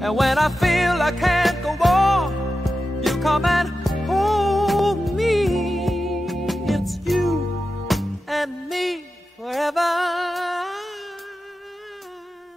And when I feel I can't go on, you come and hold me. It's you and me forever.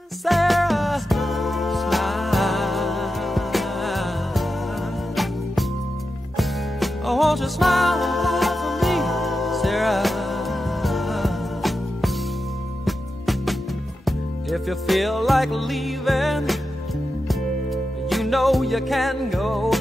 Sara, smile. Oh, won't you smile for me, Sara? If you feel like leaving, know you can go.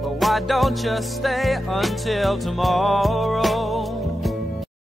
But why don't you stay until tomorrow?